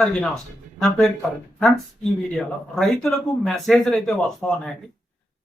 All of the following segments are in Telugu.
అందరికీ నమస్తే. నా పేరు కరుణ్. ఫ్రెండ్స్ ఈ వీడియోలో రైతులకు మెసేజ్లు అయితే వస్తూ ఉన్నాయండి.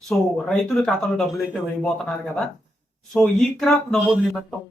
సో రైతుల ఖాతాలో డబ్బులు అయితే వేయబోతున్నారు కదా. సో ఈ క్రాప్ నమోదు నిమిత్తం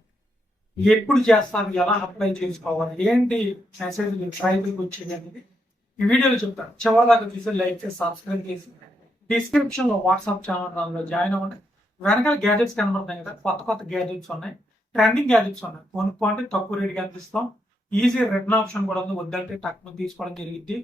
ఎప్పుడు చేస్తారు? ఎలా అప్లై చేసుకోవాలి? ఏంటి మెసేజ్ రైతులకు వచ్చేది అనేది ఈ వీడియోలో చెప్తాను. చివరిదాకా చూసి లైక్ చేసి సబ్స్క్రైబ్ చేసి డిస్క్రిప్షన్లో వాట్సాప్ ఛానల్ దానిలో జాయిన్ అవ్వండి. వెనకాల గ్యాజెట్స్ కనబడుతున్నాయి కదా. కొత్త కొత్త గ్యాజెట్స్ ఉన్నాయి. ట్రెండింగ్ గ్యాజెట్స్ ఉన్నాయి. కొనుక్కోండి. తక్కువ రేటుకి అందిస్తాం. ఈజీ రిటర్న్ ఆప్షన్ కూడా ఉంది. వద్దంటే టక్ను తీసుకోవడం జరిగింది.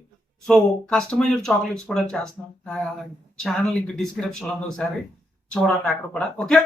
సో కస్టమైజ్డ్ చాక్లెట్స్ కూడా చేస్తున్నాం. ఛానల్ లింక్ డిస్క్రిప్షన్లో ఉంది ఒకసారి. చూడండి అక్కడ కూడా. ఓకే?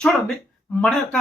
చూడండి. మన యొక్క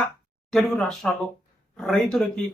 తెలుగు రాష్ట్రాల్లో రైతులకి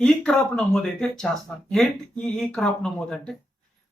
ఈ క్రాప్ నమోదు అయితే చేస్తాం. ఏంటి ఈ ఈ క్రాప్ నమోదు అంటే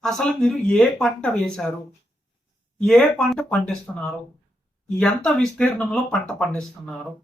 అసలు మీరు ఏ పంట వేశారు? ఏ పంట పండిస్తున్నారు? ఎంత విస్తీర్ణంలో పంట పండిస్తున్నారు?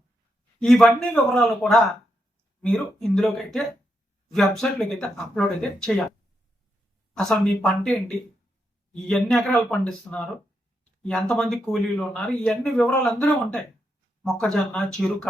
ఇవన్నీ వివరాలు కూడా మీరు ఇందులోకి అయితే వెబ్సైట్లోకి అయితే అప్లోడ్ అయితే చేయాలి. అసలు మీ పంట ఏంటి? ఎన్ని ఎకరాలు పండిస్తున్నారు? ఎంతమంది కూలీలు ఉన్నారు? ఇవన్నీ వివరాలు అందులో ఉంటాయి. మొక్కజొన్న చిరుక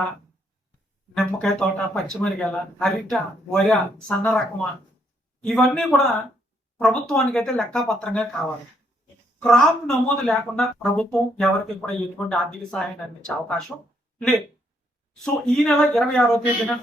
నిమ్మకాయ తోట పచ్చిమిరకాయల అరిట వర సన్న రకమా ఇవన్నీ కూడా ప్రభుత్వానికి అయితే లెక్కపత్రంగా కావాలి. క్రాప్ నమోదు లేకుండా ప్రభుత్వం ఎవరికి కూడా ఎటువంటి ఆర్థిక సహాయాన్ని అందించే అవకాశం లేదు. సో ఈ నెల ఇరవై ఆరో తేదీన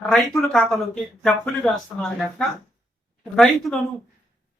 రైతుల ఖాతాలోకి డబ్బులు వేస్తున్నారు కనుక రైతులను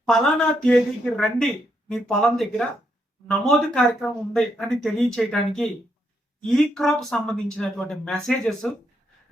ఫలానా తేదీకి రండి మీ పొలం దగ్గర నమోదు కార్యక్రమం ఉంది అని తెలియచేయడానికి ఈ క్రాప్ సంబంధించినటువంటి మెసేజెస్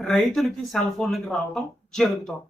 రైతులకి సెల్ ఫోన్లకి రావడం జరుగుతుంది.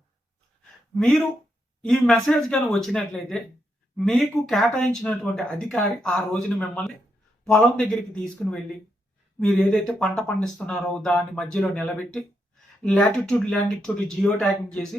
మీరు ఈ మెసేజ్ కానీ వచ్చినట్లయితే మీకు కేటాయించినటువంటి అధికారి ఆ రోజున మిమ్మల్ని పొలం దగ్గరికి తీసుకుని వెళ్ళి మీరు ఏదైతే పంట పండిస్తున్నారో దాని మధ్యలో నిలబెట్టి లాటిట్యూడ్ లాంటిట్యూడ్ జియో ట్యాగింగ్ చేసి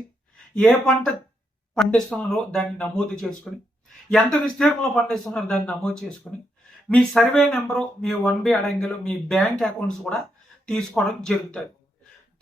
ఏ పంట పండిస్తున్నారో దాన్ని నమోదు చేసుకుని ఎంత విస్తీర్ణంలో పండిస్తున్నారో దాన్ని నమోదు చేసుకుని మీ సర్వే నెంబరు మీ వన్ బి అడంగిలు మీ బ్యాంక్ అకౌంట్స్ కూడా తీసుకోవడం జరుగుతుంది.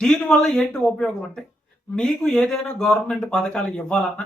దీనివల్ల ఏంటి ఉపయోగం అంటే మీకు ఏదైనా గవర్నమెంట్ పథకాలు ఇవ్వాలన్నా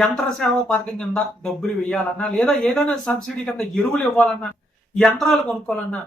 యంత్ర సేవ పథకం కింద డబ్బులు వేయాలన్నా లేదా ఏదైనా సబ్సిడీ కింద ఎరువులు ఇవ్వాలన్నా యంత్రాలు కొనుక్కోవాలన్నా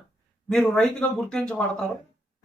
మీరు రైతుగా గుర్తించబడతారు.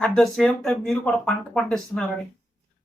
అట్ ద సేమ్ టైం మీరు కూడా పంట పండిస్తున్నారని.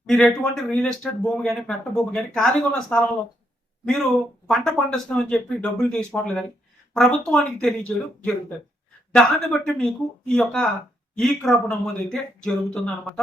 మీరు ఎటువంటి రియల్ ఎస్టేట్ భూమి కానీ మెట్ట భూమి కానీ ఖాళీగా ఉన్న స్థలంలో మీరు పంట పండిస్తామని చెప్పి డబ్బులు తీసుకోవట్లేదని ప్రభుత్వానికి తెలియజేయడం జరుగుతుంది. దాన్ని బట్టి మీకు ఈ యొక్క ఈ క్రాప్ నమోదు అయితే జరుగుతుంది అనమాట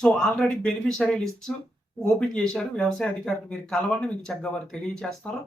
so already beneficiary list open చేశారు. వ్యవసాయ అధికారులు మీరు కలవండి మీకు చక్కగా వారు తెలియజేస్తారు.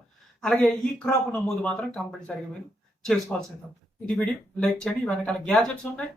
అలాగే ఈ క్రాప్ నమోదు మాత్రం కంపల్సరీగా మీరు చేసుకోవాల్సింది ఉంటుంది ఇది వీడియో లైక్ చేయండి వెనకాల గ్యాజెట్స్ ఉన్నాయి.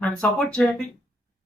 నన్ను సపోర్ట్ చేయండి.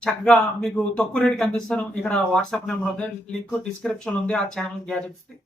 చక్కగా మీకు తక్కువ రేటుకి అందిస్తాను. ఇక్కడ వాట్సాప్ నెంబర్ ఉంది. లింక్ డిస్క్రిప్షన్ ఉంది. ఆ ఛానల్ గ్యాజెట్స్ది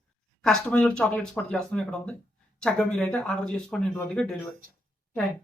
కస్టమైజ్డ్ చాక్లెట్స్ కూడా చేస్తాం ఇక్కడ ఉంది. చక్కగా మీరైతే ఆర్డర్ చేసుకొని ఇంటి వద్దకు డెలివరీ థ్యాంక్ థ్యాంక్